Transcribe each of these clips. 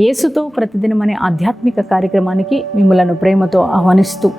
యేసుతో ప్రతిదినం అనే ఆధ్యాత్మిక కార్యక్రమానికి మిమ్మలను ప్రేమతో ఆహ్వానిస్తూ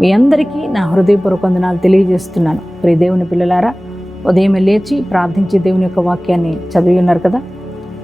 మీ అందరికీ నా హృదయపూర్వక వందనాలు తెలియజేస్తున్నాను. ప్రియ దేవుని పిల్లలారా ఉదయం లేచి ప్రార్థించి దేవుని యొక్క వాక్యాన్ని చదివి ఉన్నారు కదా?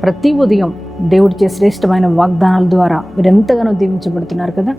ప్రతి ఉదయం దేవుడిచే శ్రేష్టమైన వాగ్దానాల ద్వారా మీరు ఎంతగానో దీవించబడుతున్నారు కదా?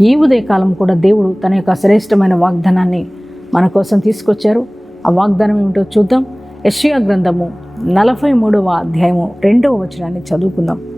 ఈ ఉదయకాలం కూడా దేవుడు తన యొక్క శ్రేష్టమైన వాగ్దానాన్ని మన కోసం తీసుకొచ్చారు. ఆ వాగ్దానం ఏమిటో చూద్దాం. యషియా గ్రంథము నలభై మూడవ అధ్యాయము రెండవ వచనాన్ని చదువుకుందాం.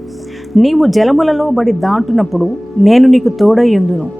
నీవు జలములలో బడి దాటునప్పుడు నేను నీకు తోడయ్యుందును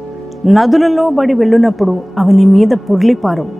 నదులలో బడి వెళ్ళునప్పుడు అవి నీ మీద పొర్లిపారవు.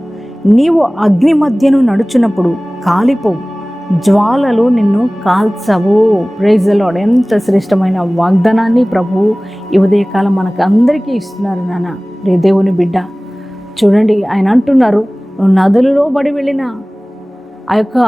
నీవు అగ్ని మధ్యను నడుచున్నప్పుడు కాలిపోవు. జ్వాలలు నిన్ను కాల్చవు. ప్రైజలోడ్ ఎంత శ్రేష్టమైన వాగ్దానాన్ని ప్రభు ఈ ఉదయకాలం మనకు అందరికీ ఇస్తున్నారు నాన్న. రే దేవుని బిడ్డ చూడండి ఆయన అంటున్నారు నువ్వు నదులలో బడి వెళ్ళినా ఆ యొక్క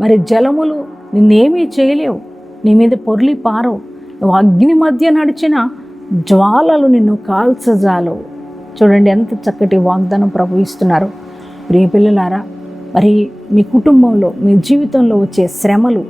మరి జలములు నిన్నేమీ చేయలేవు. నీ మీద పొర్లి పారవు నువ్వు అగ్ని మధ్య నడిచిన జ్వాలలు నిన్ను కాల్చజాలవు. చూడండి ఎంత చక్కటి వాగ్దానం ప్రభు ఇస్తున్నారు. ప్రియపిల్లలారా మరి మీ కుటుంబంలో మీ జీవితంలో వచ్చే శ్రమలు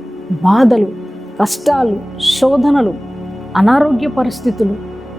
బాధలు కష్టాలు శోధనలు అనారోగ్య పరిస్థితులు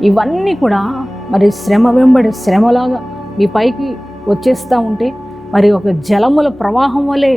ఇవన్నీ కూడా మరి శ్రమ వెంబడి శ్రమలాగా మీ పైకి వచ్చేస్తూ ఉంటే మరి ఒక జలముల ప్రవాహం వలె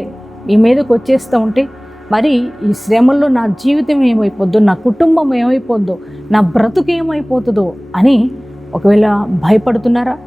మీ మీదకి వచ్చేస్తూ ఉంటే మరి ఈ శ్రమల్లో నా జీవితం ఏమైపోద్దు నా కుటుంబం ఏమైపోద్దో నా బ్రతుకు ఏమైపోతుందో అని ఒకవేళ భయపడుతున్నారా?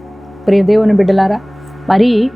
ప్రియదేవుని బిడ్డలారా మరి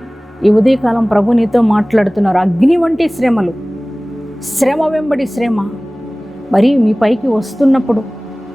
ఈ ఉదయకాలం ప్రభు నీతో మాట్లాడుతున్నారు. అగ్ని వంటి శ్రమలు శ్రమ వెంబడి శ్రమ. మరి మీ పైకి వస్తున్నప్పుడు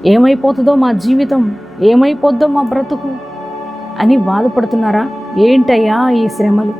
ఏమైపోతుందో మా జీవితం ఏమైపోద్దో మా బ్రతుకు అని బాధపడుతున్నారా? ఏంటయ్యా ఈ శ్రమలు?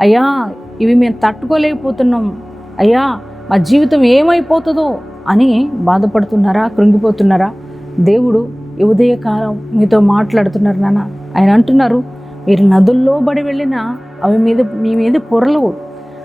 అయ్యా ఇవి మేము తట్టుకోలేకపోతున్నాం. అయ్యా మా జీవితం ఏమైపోతుందో అని బాధపడుతున్నారా? కృంగిపోతున్నారా? దేవుడు ఉదయకాలం మీతో మాట్లాడుతున్నారు నాన్న. ఆయన అంటున్నారు మీరు నదుల్లో బడి వెళ్ళినా అవి మీద మీ మీద పొరలవు.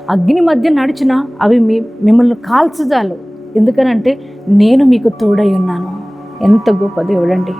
అగ్ని మధ్య నడిచినా అవి మీ మిమ్మల్ని కాల్చజాలు. ఎందుకనంటే నేను మీకు తోడై ఉన్నాను. ఎంత గొప్ప దేవుడండి.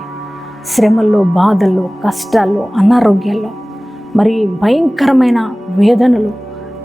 శ్రమల్లో బాధల్లో కష్టాల్లో అనారోగ్యాల్లో మరి భయంకరమైన వేదనలు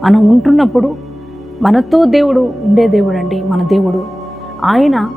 మనం ఉంటున్నప్పుడు మనతో దేవుడు ఉండే దేవుడు అండి మన దేవుడు. ఆయన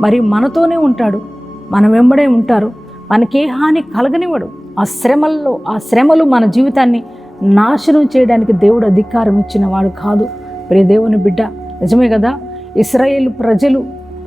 మరి మనతోనే ఉంటాడు. మన వెంబడే ఉంటారు. మనకే హాని కలగనివ్వడు. ఆ శ్రమల్లో ఆ శ్రమలు మన జీవితాన్ని నాశనం చేయడానికి దేవుడు అధికారం ఇచ్చిన వాడు కాదు. ప్రియ దేవుని బిడ్డ నిజమే కదా? ఇస్రాయేల్ ప్రజలు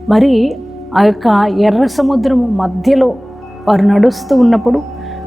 మరి ఆ యొక్క ఎర్ర సముద్రము మధ్యలో వారు నడుస్తూ ఉన్నప్పుడు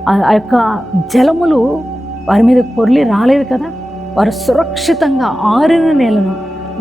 ఆ ఆ యొక్క జలములు వారి మీద పొర్లి రాలేదు కదా? వారు సురక్షితంగా ఆరిన నేలను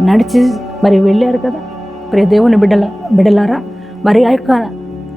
నడిచి మరి వెళ్ళారు కదా. ప్రియ దేవుని బిడ్డల బిడ్డలారా మరి ఆ యొక్క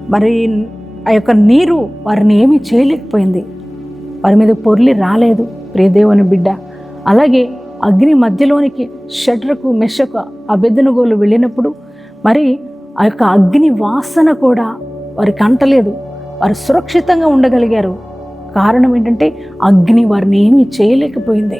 మరి ఆ యొక్క నీరు వారిని ఏమీ చేయలేకపోయింది. వారి మీద పొర్లి రాలేదు ప్రియ దేవుని బిడ్డ. అలాగే అగ్ని మధ్యలోనికి షడ్రకు మెషకు అభెదనుగోలు వెళ్ళినప్పుడు మరి ఆ యొక్క అగ్ని వాసన కూడా వారికి అంటలేదు వారు సురక్షితంగా ఉండగలిగారు. కారణం ఏంటంటే అగ్ని వారిని ఏమీ చేయలేకపోయింది.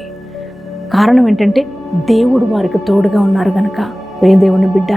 కారణం ఏంటంటే దేవుడు వారికి తోడుగా ఉన్నారు కనుక ప్రియ దేవుని బిడ్డ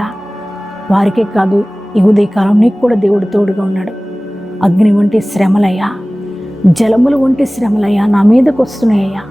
వారికే కాదు ఈ ఉదయకాలం నీకు కూడా దేవుడు తోడుగా ఉన్నాడు. అగ్ని వంటి శ్రమలయ్యా జలములు వంటి శ్రమలయ్యా నా మీదకు వస్తున్నాయ్యా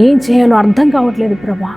ఏం చేయాలో అర్థం కావట్లేదు ప్రభా.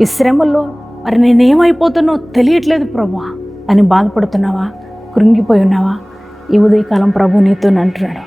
ఈ శ్రమల్లో మరి నేనేమైపోతున్నో తెలియట్లేదు ప్రభా అని బాధపడుతున్నావా? కృంగిపోయి ఉన్నావా? ఈ ఉదయకాలం ప్రభు నీతో అంటున్నాడు.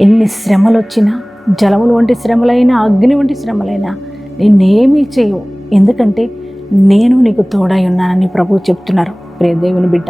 ఎన్ని శ్రమలు వచ్చినా జలములు వంటి శ్రమలైనా అగ్ని వంటి శ్రమలైనా నిన్నేమీ చేయవు. ఎందుకంటే నేను నీకు తోడై ఉన్నానని ప్రభు చెప్తున్నారు. ప్రియ దేవుని బిడ్డ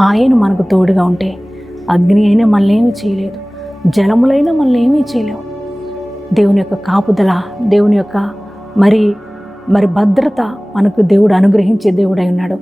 ఆయన మనకు తోడుగా ఉంటే అగ్ని అయినా మనల్ని ఏమీ చేయలేదు జలములైనా మనల్ని ఏమీ చేయలేవు. దేవుని యొక్క కాపుదల దేవుని యొక్క మరి మరి భద్రత మనకు దేవుడు అనుగ్రహించే దేవుడై ఉన్నాడు.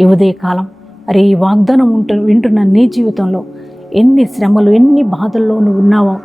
ఈ ఉదయ కాలం మరి ఈ వాగ్దానం ఉంటు వింటున్న నీ జీవితంలో ఎన్ని శ్రమలు ఎన్ని బాధల్లో నువ్వు ఉన్నావో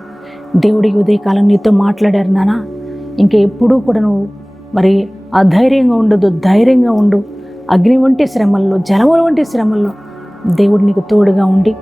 దేవుడి ఈ ఉదయకాలం నీతో మాట్లాడారు నానా. ఇంకా ఎప్పుడూ కూడా నువ్వు మరి అధైర్యంగా ఉండదు ధైర్యంగా ఉండు. అగ్ని వంటి శ్రమల్లో జలముల వంటి శ్రమల్లో దేవుడు నీకు తోడుగా ఉండి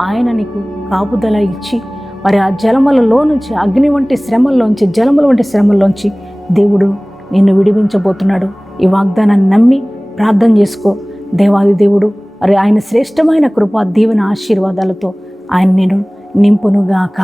ఆయన నీకు కాపుదల ఇచ్చి మరి ఆ జలములలో నుంచి అగ్ని వంటి శ్రమల్లోంచి జలముల వంటి శ్రమల్లోంచి దేవుడు నిన్ను విడిపించబోతున్నాడు. ఈ వాగ్దానాన్ని నమ్మి ప్రార్థన చేసుకో. దేవాది దేవుడు మరి ఆయన శ్రేష్టమైన కృప దీవెన ఆశీర్వాదాలతో ఆయన నేను నింపునుగాక.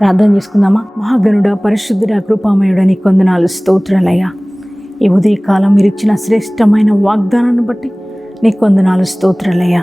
ప్రార్థన చేసుకుందామా? మహాగనుడ పరిశుద్ధుడ కృపామయుడ నీ కొందనాలు స్తోత్రాలయ్యా. ఈ ఉదయకాలం మీరు ఇచ్చిన శ్రేష్టమైన వాగ్దానాన్ని బట్టి నీ కొందనాలు స్తోత్రాలయ్యా.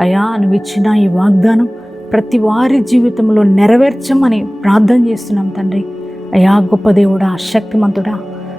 అయా నువ్వు ఇచ్చిన ఈ వాగ్దానం ప్రతి వారి జీవితంలో నెరవేర్చమని ప్రార్థన చేస్తున్నాం తండ్రి. అయా గొప్ప దేవుడా శక్తిమంతుడా.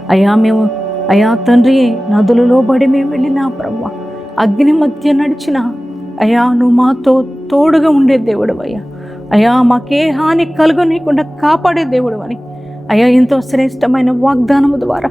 అయా మేము అయా తండ్రి నదులలో పడి మేము వెళ్ళినా ప్రభు అగ్ని మధ్య నడిచిన అయా నువ్వు మాతో తోడుగా ఉండే దేవుడు అయ్యా అయ్యా మాకే హాని కలుగనీయకుండా కాపాడే దేవుడు అని. అయ్యా ఎంతో శ్రేష్టమైన వాగ్దానము ద్వారా.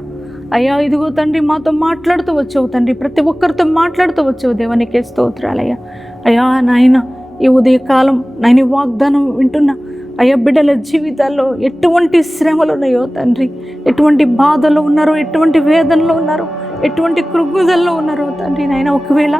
అయ్యా ఇదిగో తండ్రి మాతో మాట్లాడుతూ వచ్చావు తండ్రి. ప్రతి ఒక్కరితో మాట్లాడుతూ వచ్చావు దేవునికే స్తోత్రాలయ్యా. అయ్యా నాయన ఈ ఉదయకాలం నాయన వాగ్దానం వింటున్నా అయ్యా బిడ్డల జీవితాల్లో ఎటువంటి శ్రమలు ఉన్నాయో తండ్రి. ఎటువంటి బాధలు ఉన్నారో ఎటువంటి వేదనలు ఉన్నారో ఎటువంటి కృంగుదల్లో ఉన్నారో తండ్రి నాయన ఒకవేళ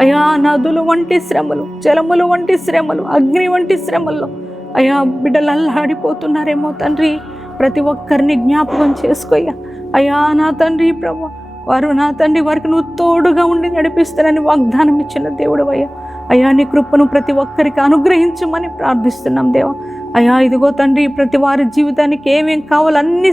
అయ్యా నదులు వంటి శ్రమలు జలములు వంటి శ్రమలు అగ్ని వంటి శ్రమల్లో అయ్యా బిడ్డలు అల్లాడిపోతున్నారేమో తండ్రి ప్రతి ఒక్కరిని జ్ఞాపకం చేసుకోయ్యా. అయ్యా నా తండ్రి ప్రభు వారు నా తండ్రి వారికి నువ్వు తోడుగా ఉండి నడిపిస్తానని వాగ్దానం ఇచ్చిన దేవుడు అయ్యా. అయా నీ కృపను ప్రతి ఒక్కరికి అనుగ్రహించమని ప్రార్థిస్తున్నాం దేవా. అయ్యా ఇదిగో తండ్రి ప్రతి వారి జీవితానికి ఏమేం కావాలో అన్నీ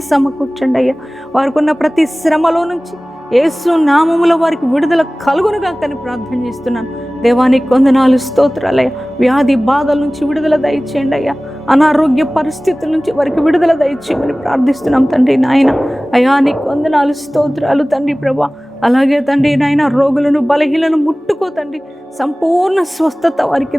సమకూర్చండి అయ్యా. వారికి ఉన్న ప్రతి శ్రమలో నుంచి ఏసు నామములో వారికి విడుదల కలుగునుగా కానీ ప్రార్థన చేస్తున్నాను. దేవానికి కొందనాలు స్తోత్రాలయ్యా. వ్యాధి బాధల నుంచి విడుదల దయచేయండి అయ్యా. అనారోగ్య పరిస్థితుల నుంచి వారికి విడుదల దయచేయమని ప్రార్థిస్తున్నాం తండ్రి నాయన. అయా నీ కొందనాలు స్తోత్రాలు తండ్రి ప్రభా. అలాగే తండ్రి నాయన రోగులను బలహీలను ముట్టుకో తండ్రి. సంపూర్ణ స్వస్థత వారికి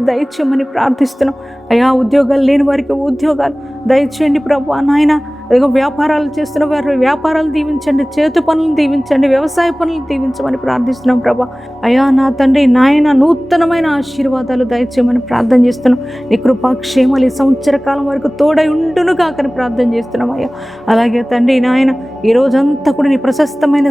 దయచేయమని ప్రార్థిస్తున్నాం. అయా ఉద్యోగాలు లేని వారికి ఉద్యోగాలు దయచేయండి ప్రభా నాయన. అదిగో వ్యాపారాలు చేస్తున్న వారి వ్యాపారాలు దీవించండి చేతి పనులను దీవించండి వ్యవసాయ పనులను దీవించమని ప్రార్థిస్తున్నాం ప్రభా. అయా నా తండ్రి నాయన నూతనమైన ఆశీర్వాదాలు దయచేయమని ప్రార్థన చేస్తున్నాం. నీ కృపాక్షేమాలు ఈ సంవత్సర కాలం వరకు తోడై ఉండును కాకని ప్రార్థన చేస్తున్నాం అయ్యా. అలాగే తండ్రి నాయన ఈ రోజంతా కూడా నీ ప్రశస్తమైన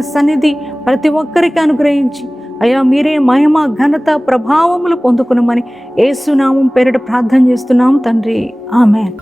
సన్నిధి ప్రతి ఒక్కరికి అనుగ్రహించి అయ్యా మీరే మహిమ ఘనత ప్రభావములు పొందుకునమని ఏసునామం పేరిట ప్రార్థన చేస్తున్నాం తండ్రి. ఆమె